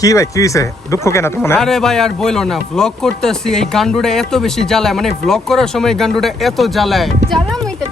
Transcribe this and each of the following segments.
কি ভাই কি হয়েছে দুঃখ কেন তোমার আরে ভাই আর বইলো না। ভ্লগ করতেছি এই গান্ডুটা এত বেশি জ্বালায়। মানে ভ্লগ করার সময় গান্ডুটা এত জ্বালায়।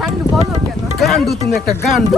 গান্ডু বলো কেন? গান্ডু তুমি একটা গান্ডু।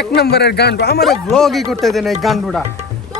এক নম্বরের গান্ডু। আমার ভ্লগই করতে দেন এই গান্ডুটা।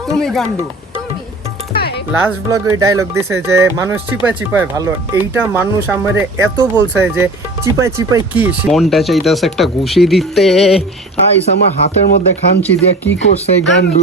তুমি গান্ডু। লাস্ট ব্লগ ওই ডায়লগ দিছে যে মানুষ চিপায় চিপায় ভালো। এইটা মানুষ আমারে এত বলছে যে চিপায় চিপায় কি? মনটা চাইতেছে একটা ঘুষি দিতে। আইস আমার হাতের মধ্যে খামচি দিয়া কি করছে এই গান্ডু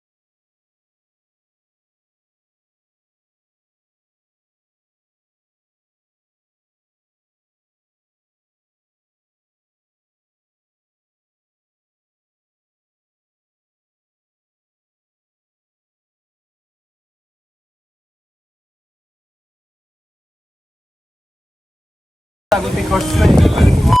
আমি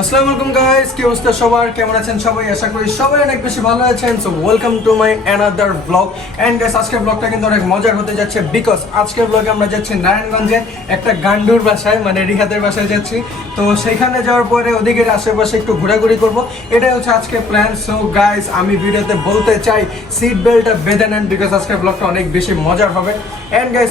আসসালামু আলাইকুম গাইস কি অবস্থা সবার? কেমন আছেন সবাই? আশা করি সবাই অনেক বেশি ভালো আছেন। So welcome to my another blog and guys আজকের ব্লগটা কিন্তু অনেক মজার হতে যাচ্ছে বিকজ আজকের ব্লগে আমরা যাচ্ছি নারায়ণগঞ্জে একটা গান্ডুর বাসায় মানে রিহাদের বাসায় যাচ্ছি। তো সেখানে যাওয়ার পরে ওদিকের আশেপাশে একটু ঘোরাঘুরি করব। এটাই হচ্ছে আজকে প্ল্যান সো গাইস আমি ভিডিওতে বলতে চাই সিট বেল্টটা বেঁধে নেন বিকজ আজকের ব্লগটা অনেক বেশি মজার হবে। এন্ড গাইস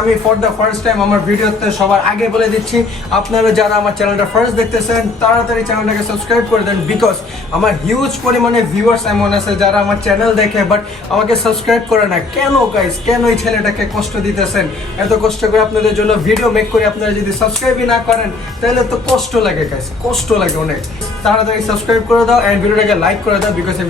আমি ফর দ্য ফার্স্ট টাইম আমার ভিডিওতে সবার আগে বলে দিচ্ছি, আপনারা যারা আমার চ্যানেলটা ফার্স্ট দেখতেছেন, তাড়াতাড়ি চ্যানেলটাকে সাবস্ক্রাইব করে দেন বিকজ আমার হিউজ পরিমাণে ভিউয়ার্স এমন আছে যারা আমার চ্যানেল দেখে বাট আমাকে সাবস্ক্রাইব করে না। কেন গাইস কেন এই ছেলেটাকে কষ্ট দিতেছেন? এত কষ্ট করে আপনাদের জন্য ভিডিও মেক করে আপনারা যদি সাবস্ক্রাইবই না করেন, তাহলে তো কষ্ট লাগে গাইস কষ্ট লাগে অনেক। তাড়াতাড়ি সাবস্ক্রাইব করে দাও অ্যান্ড ভিডিওটাকে লাইক করে দাও বিকজ এই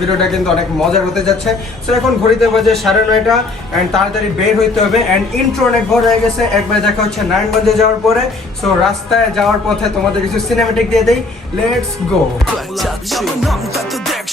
ভিডিওটা কিন্তু অনেক মজার হতে যাচ্ছে। সো এখন ঘড়িতে বাজে সাড়ে নয়টা অ্যান্ড তাড়াতাড়ি বের হইতে হবে অ্যান্ড ইন্ট্রো অনেক বড় হয়ে গেছে। একবার দেখা হচ্ছে নারায়ণগঞ্জে যাওয়ার পরে। সো রাস্তায় যাওয়ার পথে তোমাদের কিছু সিনেমেটিক দিয়ে দেই। লেটস গো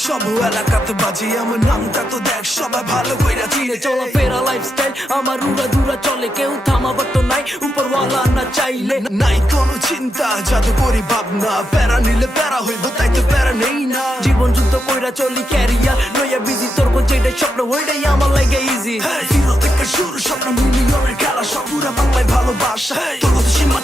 আমার নামটা তো সব এলাকাতে বাজি আমার নামটা তো দেখ সবাই ভালো কইরা চিনে। চলা ফেরা লাইফস্টাইল আমার উড়া দুরা চলে কেউ থামাবার তো নাই উপরওয়ালা না চাইলে। নাই কোনো চিন্তা জাদু করি ভাবনা প্যারা নিলে প্যারা হইব তাই তো প্যারা নেই না। জীবন যুদ্ধ কইরা চলি ক্যারিয়ার নইয়া বিজি তোর কোন যেটাই স্বপ্ন ওইটাই আমার লাগে ইজি হিরো থেকে শুরু স্বপ্ন মিলিয়নের খেলা সব পুরা বাংলায় ভালোবাসা। তোর মতো সীমা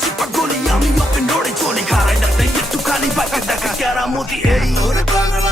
চিপা গলি আমি ওপেন রোডে চলি। খারাই ডাক্তার একটু খালি বাকি দেখা কেরামতি এই। ওরে পাগলা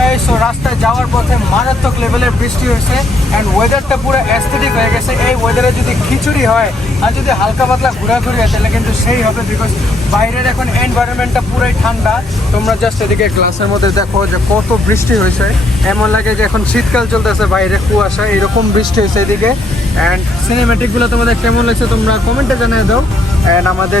সো রাস্তায় যাওয়ার পথে মারাত্মক লেভেলের বৃষ্টি হয়েছে অ্যান্ড ওয়েদারটা পুরো অ্যাস্থেটিক হয়ে গেছে। এই ওয়েদারে যদি খিচুড়ি হয় আর যদি হালকা পাতলা ঘোরাঘুরি হয়, তাহলে কিন্তু সেই হবে বিকজ বাইরের এখন এনভায়রনমেন্টটা পুরাই ঠান্ডা। তোমরা জাস্ট এদিকে গ্লাসের মধ্যে দেখো যে কত বৃষ্টি হয়েছে। এমন লাগে যে এখন শীতকাল চলতেছে, বাইরে কুয়াশা, এরকম বৃষ্টি হয়েছে এদিকে। অ্যান্ড সিনেমেটিকগুলো তোমাদের কেমন লাগছে তোমরা কমেন্টে জানিয়ে দাও। অ্যান্ড আমাদের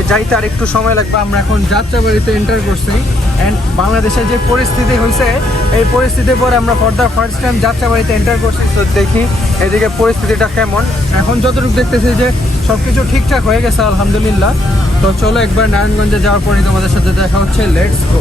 যাইতে আর একটু সময় লাগবে, আমরা এখন যাত্রা বাড়িতে এন্টার করছি। অ্যান্ড বাংলাদেশের যে পরিস্থিতি হয়েছে, এই পরিস্থিতির পরে আমরা ফর দ্য ফার্স্ট টাইম যাত্রাবাড়িতে এন্টার করছি। তো দেখি এদিকে পরিস্থিতিটা কেমন। এখন যতটুকু দেখতেছি যে সব কিছু ঠিকঠাক হয়ে গেছে, আলহামদুলিল্লাহ। তো চলো একবার নারায়ণগঞ্জে যাওয়ার পরে তোমাদের সাথে দেখা হচ্ছে। লেটস গো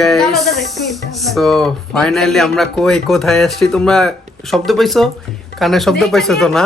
গাইস ফাইনালি আমরা কই কোথায় আসছি? তোমরা শব্দ পাইছো? কানে শব্দ পাইছো তো না?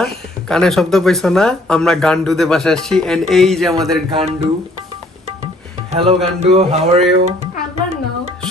কানে শব্দ পাইছো না? আমরা গান্ডুতে বাসা আসছি। এন্ড এই যে আমাদের গান্ডু। হ্যালো গান্ডু হাউ আর ইউ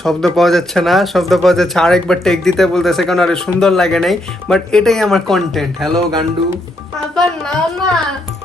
শব্দ পাওয়া যাচ্ছে না শব্দ পাওয়া যাচ্ছে। আরেকবার টেক দিতে বলতেছে কারণ আরে সুন্দর লাগে নাই। বাট এটাই আমার কন্টেন্ট হ্যালো গান্ডু।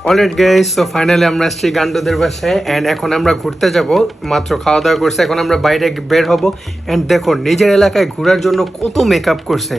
অলরেড গাইস সো ফাইনালি আমরা আসছি গান্ডুদের বাসায়। অ্যান্ড এখন আমরা ঘুরতে যাব। মাত্র খাওয়া দাওয়া করছে। এখন আমরা বাইরে বের হব। অ্যান্ড দেখো নিজের এলাকায় ঘোরার জন্য কত মেকআপ করছে।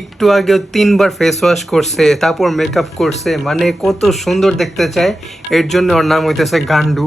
একটু আগেও তিনবার ফেস ওয়াশ করছে, তারপর মেকআপ করছে মানে কত সুন্দর দেখতে চায়। এর জন্য ওর নাম হইতেছে গান্ডু।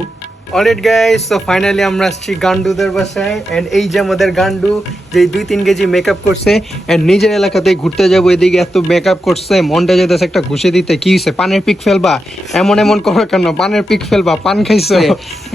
অলরেড গাইস তো ফাইনালি আমরা আসছি গান্ডুদের বাসায় এন্ড এই যে আমাদের গান্ডু যে দুই তিন কেজি মেকআপ করছে এন্ড নিজের এলাকাতে ঘুরতে যাব এদিকে এত মেকআপ করছে মনটা যেতেছে একটা ঘুষে দিতে কি হয়েছে পানের পিক ফেলবা? এমন এমন করো কেন? পানের পিক ফেলবা পান খাইছে?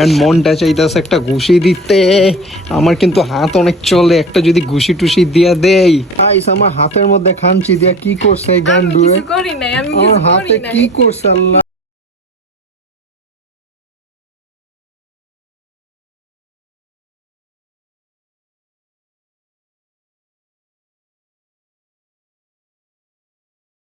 এন্ড মনটা চাইতেছে একটা ঘুষি দিতে। আমার কিন্তু হাত অনেক চলে একটা যদি ঘুষি টুসি দিয়া দেই। আইস আমার হাতের মধ্যে খানচি দিয়া কি করছে গান্ডু করি হাতে কি করছে আল্লাহ?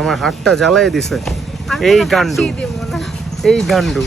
আমার হাতটা জ্বালাই দিছে। এই গান্ডু। এই গান্ডু।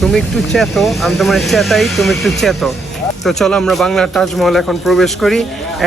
তুমি একটু চেতো আমি তোমার চেতাই তুমি একটু চেতো। তো চলো আমরা বাংলার তাজমহল এখন প্রবেশ করি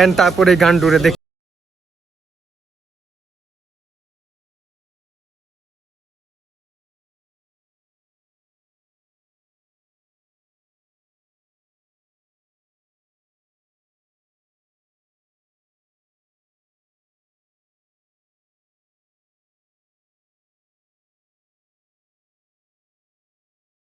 এন্ড তারপরে গান্ডুরে দেখি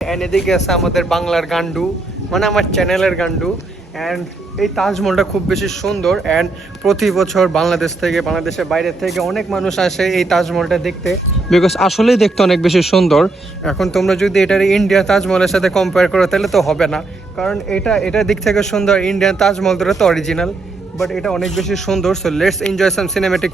এন্ড এদিকে আছে আমাদের বাংলার গান্ডু মানে আমার চ্যানেলের গান্ডু। অ্যান্ড এই তাজমহলটা খুব বেশি সুন্দর। অ্যান্ড প্রতি বছর বাংলাদেশ থেকে, বাংলাদেশের বাইরে থেকে অনেক মানুষ আসে এই তাজমহলটা দেখতে। বিকজ আসলেই দেখতে অনেক বেশি সুন্দর। এখন তোমরা যদি এটার ইন্ডিয়া তাজমহলের সাথে কম্পেয়ার করো, তাহলে তো হবে না। কারণ এটা এটার দিক থেকে সুন্দর ইন্ডিয়ান তাজমহল তো অরিজিনাল বাট এটা অনেক বেশি সুন্দর। So let's enjoy some cinematic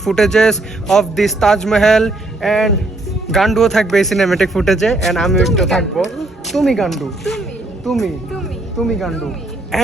footages of this Taj Mahal and গান্ডুও থাকবে এই সিনেমেটিক ফুটেজে অ্যান্ড আমি একটু থাকব। তুমি গান্ডু। তুমি। তুমি। গান্ডু।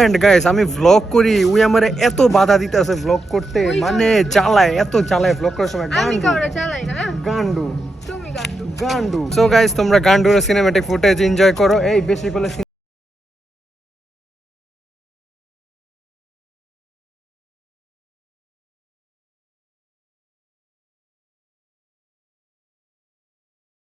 এন্ড গাইস আমি ভ্লগ করি উই আমারে এত বাধা দিতে আছে ভ্লগ করতে। মানে জ্বালায় এত জ্বালায় ভ্লগ করার সময় আমি গান্ডু। কাউরে চালাই না। গান্ডু। তুমি গান্ডু। গান্ডু। সো গাইস তোমরা গান্ডুর সিনেমেটিক ফুটেজ এনজয় করো। এই বেশি করে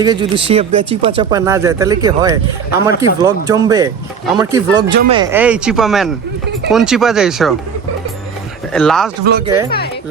দিকে যদি শিপ দেয়, চিপা চাপা না যায়, তাহলে কি হয়? আমার কি ভ্লগ জমবে? আমার কি ভ্লগ জমে? এই চিপা ম্যান কোন চিপা যাইছো লাস্ট ব্লগে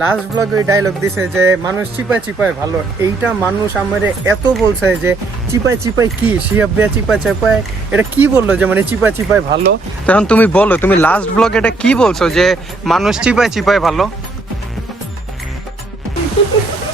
লাস্ট ব্লগে ওই ডায়লগ দিছে যে, মানুষ চিপায় চিপায় ভালো। এইটা মানুষ আমারে এত বলছে যে, চিপায় চিপায় কি? শিয়াব দেয়া চিপা চাপায়? এটা কি বলল যে মানে চিপায় চিপায় ভালো? তখন তুমি বলো, তুমি লাস্ট ব্লগে এটা কি বলছো যে, মানুষ চিপায় চিপায় ভালো?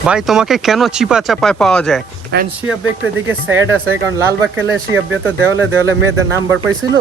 ভাই, তোমাকে কেন চিপা চাপায় পাওয়া যায়? অ্যান্ড শিয়াব্বে একটু এদিকে স্যাড আছে, কারণ লালবাগ খেলে শিয়াব্বে তো দেওয়ালে দেওয়ালে মেয়েদের নাম্বার পাইছিল।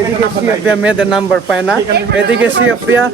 এদিকে শিয়াব্বিয়া মেয়েদের নাম্বার পায় না। এদিকে শিয়াব্বিয়া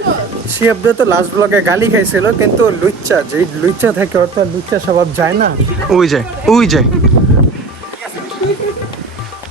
শিয়াব্বে তো লাস্ট ব্লগে গালি খাইছিল, কিন্তু লুচ্চা, যে লুচ্চা থাকে তো লুচ্চা স্বভাব যায় না। ওই যে ওই যে।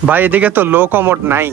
ভাই, এদিকে তো লো কমোড নাই।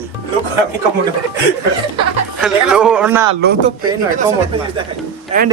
লো না লো তো পেন হয় কমোড না।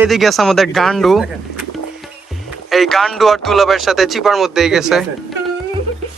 এদিকে আছে আমাদের গান্ডু। এই গান্ডু আর দুলাবের সাথে চিপার মধ্যেই গেছে।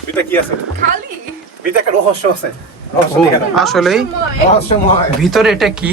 ভিতরে কি আছে? খালি। একটা রহস্য আছে। আসলেই? ভিতরে এটা কি?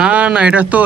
না না এটা তো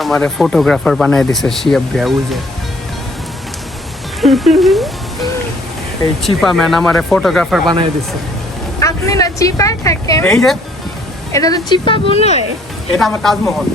আমারে ফটোগ্রাফার বানাই দিছে শিয়াব ভাইয়া ওই যে। এই চিপা ম্যান আমারে ফটোগ্রাফার বানাই দিছে। আপনি না চিপায় থাকেন? এই যে। এটা তো চিপা নয় এটা আমার তাজমহল।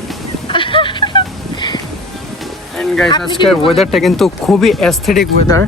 এন্ড গাইস আজকের ওয়েদারটা কিন্তু খুবই অ্যাস্থেটিক ওয়েদার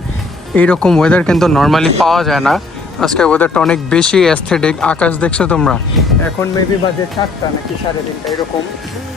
এইরকম ওয়েদার কিন্তু নর্মালি পাওয়া যায় না। আজকের ওয়েদারটা অনেক বেশি অ্যাস্থেটিক আকাশ দেখছ তোমরা? এখন মেবি বাজে চারটা নাকি সাড়ে তিনটা এরকম।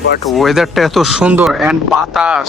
বাট ওয়েদারটা এত সুন্দর অ্যান্ড বাতাস।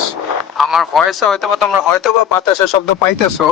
আমার ভয়েসে হয়তো বা তোমরা হয়তো বা বাতাসের শব্দ পাইতেছো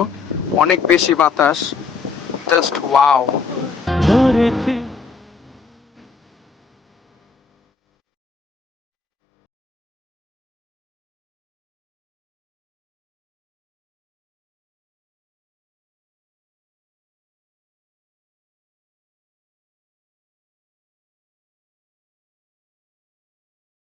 অনেক বেশি বাতাস। জাস্ট ওয়াও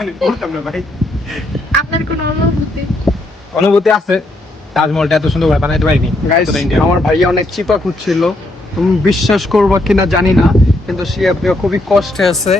আমি না ভাই। আপনার কোনো অনুভূতি? অনুভূতি আছে। তাজমহলটা এত সুন্দর করে বানাইতে পারিনি। আমার ভাইয়া অনেক চিপা খুঁজছিল তুমি বিশ্বাস করবা কিনা জানি না। কিন্তু শিয়াব খুবই কষ্টে আছে।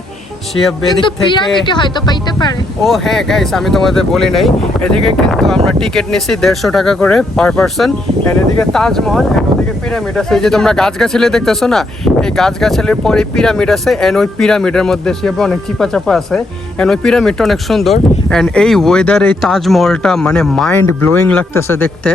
শিয়াব এদিক থেকে পিরামিডে হয়তো পাইতে পারে। ও হ্যাঁ গাইস আমি তোমাদের বলি নাই। এদিকে কিন্তু আমরা টিকিট নিছি দেড়শো টাকা করে পার পার্সন এন্ড এদিকে তাজমহল এন্ড ওদিকে পিরামিড আছে। যে তোমরা গাছগাছালি দেখতেছো না? এই গাছগাছালির পরে পিরামিড আছে এন্ড ওই পিরামিডের মধ্যে শিয়াবে অনেক চিপা চাপা আছে। এন্ড ওই পিরামিডটা অনেক সুন্দর। এন্ড এই ওয়েদার এই তাজমহলটা মানে মাইন্ড ব্লোয়িং লাগতেছে দেখতে।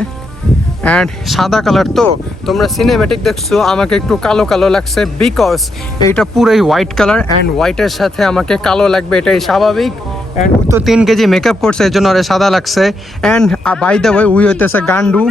অ্যান্ড সাদা কালার তো। তোমরা সিনেমেটিক দেখছ আমাকে একটু কালো কালো লাগছে বিকজ এইটা পুরোই হোয়াইট কালার অ্যান্ড হোয়াইটের সাথে আমাকে কালো লাগবে এটাই স্বাভাবিক। অ্যান্ড ও তো তিন কেজি মেকআপ করছে এই জন্য ওরে সাদা লাগছে। And by the way we হইতেছে গান্ডু।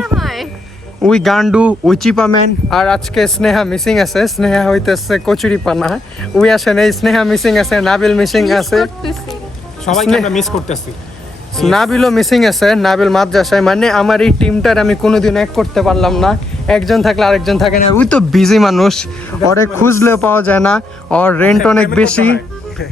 উই গান্ডু উই চিপাম্যান। আর আজকে স্নেহা মিসিং আছে স্নেহা হইতেছে কচুরি পানা উই আসে নেই স্নেহা মিসিং আছে নাবিল মিসিং আছে। সবাইকে আমরা মিস করতেছি। নাবিলও মিসিং আছে নাবিল মাদ্রাসায়। মানে আমার এই টিমটার আমি কোনোদিন এক করতে পারলাম না। একজন থাকলে আরেকজন থাকে না। ওই তো বিজি মানুষ। ওরে খুঁজলেও পাওয়া যায় না। ওর রেন্ট অনেক বেশি।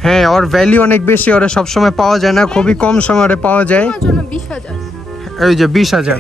হ্যাঁ। ওর ভ্যালু অনেক বেশি। ওরে সবসময় পাওয়া যায় না। খুবই কম সময় ওরে পাওয়া যায়। এই যে বিশ হাজার।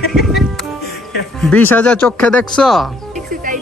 বিশ হাজার চোখে দেখছ?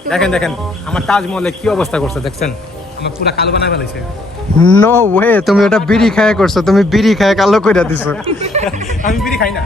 দেখেন দেখেন। আমার তাজমহলে কি অবস্থা করছে দেখছেন? আমার পুরা কালো বানায় ফেলেছে। নো ওয়ে তুমি ওটা বিড়ি খায় করছ তুমি বিড়ি খায় কালো করে দিছো। আমি বিড়ি খাই না।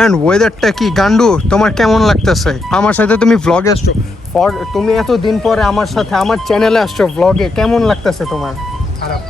এন্ড ওয়েদারটা কি গান্ডু? তোমার কেমন লাগতেছে? আমার সাথে তুমি ভ্লগে আসছো। ফর তুমি এত দিন পরে আমার সাথে আমার চ্যানেলে আসছো ভ্লগে কেমন লাগতেছে তোমার? খারাপ।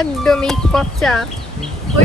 একদমই পচা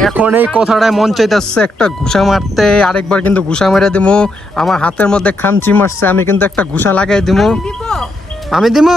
এখন এই কথাটাই মন চাইতেছে একটা ঘুষা মারতে আরেকবার কিন্তু ঘুষা মেরে দিমু। আমার হাতের মধ্যে খামচি মারছে আমি কিন্তু একটা ঘুষা লাগাই দিমু। আমি দিমু আমি দিব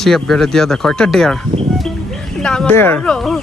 শিয়াব বেড়ে দিয়া দেখো একটা ডেয়ার. বড়।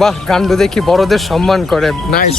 বাহ গান্ডু দেখি বড়দের সম্মান করে নাইস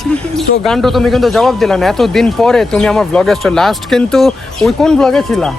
তো গান্ডু তুমি কিন্তু জবাব দিলা না এতদিন পরে তুমি আমার ব্লগে আসছো লাস্ট কিন্তু ওই কোন ব্লগে ছিলা?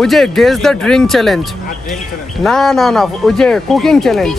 ওই যে গেস দ্য ড্রিঙ্ক চ্যালেঞ্জ না না না ওই যে কুকিং চ্যালেঞ্জ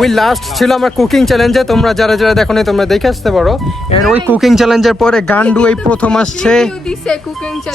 ওই লাস্ট ছিল আমার কুকিং চ্যালেঞ্জে তোমরা যারা যারা দেখো নাই তোমরা দেখে আসতে পারো। এন্ড ওই কুকিং চ্যালেঞ্জের পরে গান্ডু এই প্রথম আসছে।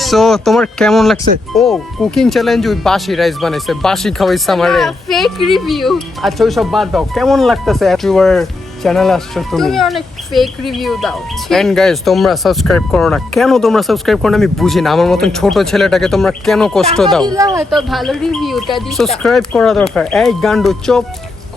সো তোমার কেমন লাগছে? ও কুকিং চ্যালেঞ্জ ওই বাসি রাইস বানাইছে বাসি খাওয়াইছে আমারে। না, fake review। আচ্ছা ওই সব বাদ দাও। কেমন লাগতেছে ইউটিউবার চ্যানেল আসছো তুমি। তুমি অনেক fake review দাও। এন্ড গাইস তোমরা সাবস্ক্রাইব করো না। কেন তোমরা সাবস্ক্রাইব করো না? আমি বুঝি না। আমার মতন ছোট ছেলেটাকে তোমরা কেন কষ্ট দাও? হয়তো ভালো রিভিউটা দিতাম। সাবস্ক্রাইব করা দরকার। এই গান্ডু চোপ।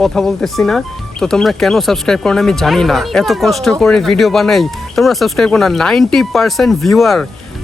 কথা বলতেছি না। তো তোমরা কেন সাবস্ক্রাইব করো না? আমি জানি না। এত কষ্ট করে ভিডিও বানাই। তোমরা সাবস্ক্রাইব করো না। নাইনটি পার্সেন্ট ভিউয়ার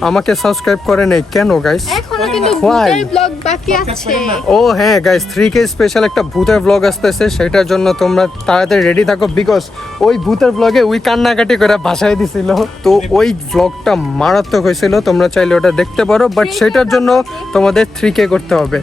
আমাকে সাবস্ক্রাইব করে নেই। কেন গাইস এখনও কিন্তু ভূতের ব্লগ বাকি আছে। ও হ্যাঁ গাইস থ্রি কে স্পেশাল একটা ভূতের ব্লগ আসতেছে। সেটার জন্য তোমরা তাড়াতাড়ি রেডি থাকো বিকজ ওই ভূতের ব্লগে ওই কান্নাকাটি করে ভাষায় দিছিল। তো ওই ব্লগটা মারাত্মক হয়েছিল। তোমরা চাইলে ওটা দেখতে পারো বাট সেটার জন্য তোমাদের থ্রি কে করতে হবে।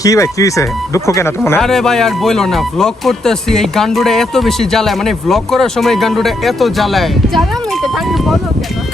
কি ভাই কি হয়েছে দুঃখ কেন তোমার? আরে ভাই আর বইলো না ভ্লগ করতেছি এই গান্ডুটা এত বেশি জ্বালায় মানে ভ্লগ করার সময় গান্ডুটা এত জ্বালায়।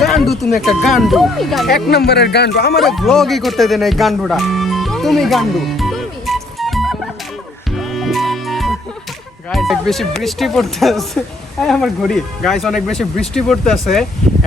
গান্ডু তুমি একটা গান্ডু। এক নম্বরের গান্ডু আমার ভ্লগই করতে দেন এই গান্ডুটা। তুমি। গান্ডু। গাইস অনেক বেশি বৃষ্টি পড়তেছে। আমার ঘড়ি। গাইস অনেক বেশি বৃষ্টি পড়তেছে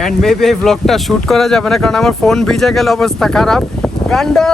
এন্ড মেবি এই ব্লগটা শুট করা যাবে না কারণ আমার ফোন ভিজে গেলে অবস্থা খারাপ। গান্ডু!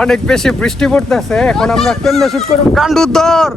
অনেক বেশি বৃষ্টি পড়তেছে, এখন আমরা কেমনে শুট করব? গান্ডু দর!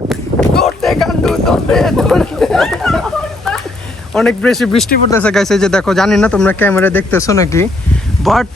দৌড়তে গান্ডু দৌড়তে অনেক বেশি বৃষ্টি পড়তেছে এই যে দেখো, জানি না তোমরা ক্যামেরা দেখতেছো নাকি বাট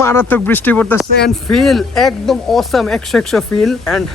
মারাত্মক বৃষ্টি পড়তেছে এন্ড ফিল একদম অসাম একশো একশো ফিল এন্ড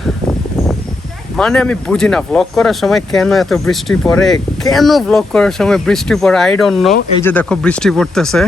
মানে আমি বুঝি না ব্লগ করার সময় কেন এত বৃষ্টি পড়ে? কেন ব্লগ করার সময় বৃষ্টি পড়ে? আই ডোন্ট নো এই যে দেখো, বৃষ্টি পড়তেছে।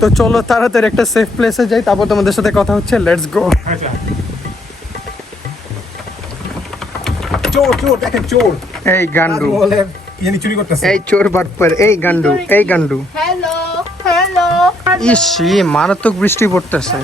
তো চলো তাড়াতাড়ি একটা সেফ প্লেসে যাই, তারপর তোমাদের সাথে কথা হচ্ছে লেটস গো চোর চোর দেখেন চোর। এই গান্ডু। ইনি চুরি করতেছে। এই চোর বাটপার এই গান্ডু এই গান্ডু। হ্যালো হ্যালো ইসি মারাত্মক বৃষ্টি পড়তেছে।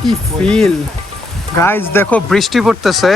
কি ফিল গাইস দেখো বৃষ্টি পড়তেছে।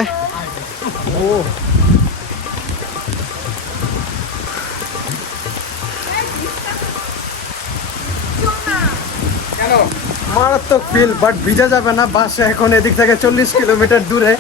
মারাত্মক ফিল বাট ভিজা যাবে না। বাসে এখন এদিক থেকে চল্লিশ কিলোমিটার দূরে।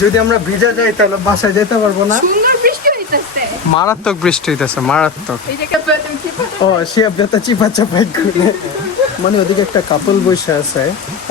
যদি আমরা ভিজা যাই তাহলে বাসায় যেতে পারব না। সুন্দর বৃষ্টি হইতেছে। মারাত্মক বৃষ্টি হইতেছে মারাত্মক। ও শিয়াব যেতে চিপা চাপাই করে। মানে ওদিকে একটা কাপল বসে আছে।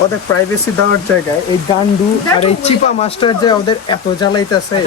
ওদের প্রাইভেসি দেওয়ার জায়গায় এই গান্ডু আর এই চিপা মাস্টার যে ওদের এত জ্বালাইতেছে।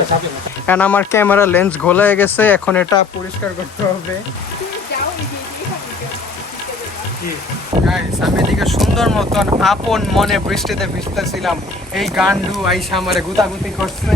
কারণ আমার ক্যামেরা লেন্স ঘোলা গেছে এখন এটা পরিষ্কার করতে হবে। আমি এদিকে সুন্দর মতন আপন মনে বৃষ্টিতে ভিজতেছিলাম এই গান্ডু আইসা আমারে গুতাগুতি করছে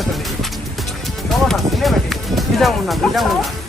আছে দেখি। চলো না, cinematics। ভিজাবো না, ভিজাবো না।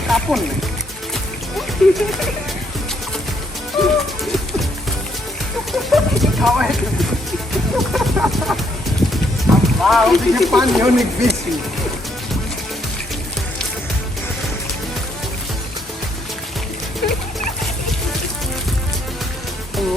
কাপড় নেই। পানি অনেক বেশি।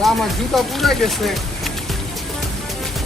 আমার জুতা পুরা গেছে।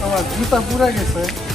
আমার জুতা পুরা গেছে।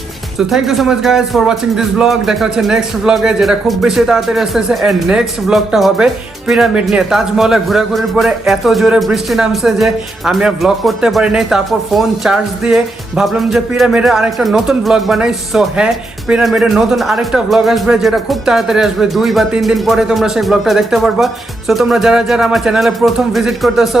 So thank you so much guys for watching this blog দেখা হচ্ছে নেক্সট ব্লগে যেটা খুব বেশি তাড়াতাড়ি আসতেছে অ্যান্ড নেক্সট ব্লগটা হবে পিরামিড নিয়ে তাজমহলে ঘোরাঘুরির পরে এত জোরে বৃষ্টি নামছে যে আমি আর ব্লগ করতে পারি নাই তারপর ফোন চার্জ দিয়ে ভাবলাম যে পিরামিডের আরেকটা নতুন ব্লগ বানাই। সো হ্যাঁ পিরামিডের নতুন আরেকটা ব্লগ আসবে যেটা খুব তাড়াতাড়ি আসবে। দুই বা তিন দিন পরে তোমরা সেই ব্লগটা দেখতে পারবা। সো তোমরা যারা যারা আমার চ্যানেলে প্রথম ভিজিট করতেছো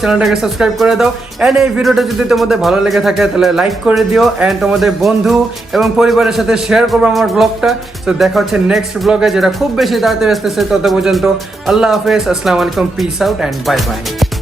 চ্যানেলটাকে সাবস্ক্রাইব করে দাও। অ্যান্ড এই ভিডিওটা যদি তোমাদের ভালো লেগে থাকে, তাহলে লাইক করে দিও। অ্যান্ড তোমাদের বন্ধু এবং পরিবারের সাথে শেয়ার করব আমার ব্লগটা তো দেখা হচ্ছে নেক্সট ব্লগে যেটা খুব বেশি তাড়াতাড়ি আসতেছে তত পর্যন্ত। আল্লাহ হাফেজ। আসসালামু আলাইকুম peace out and bye bye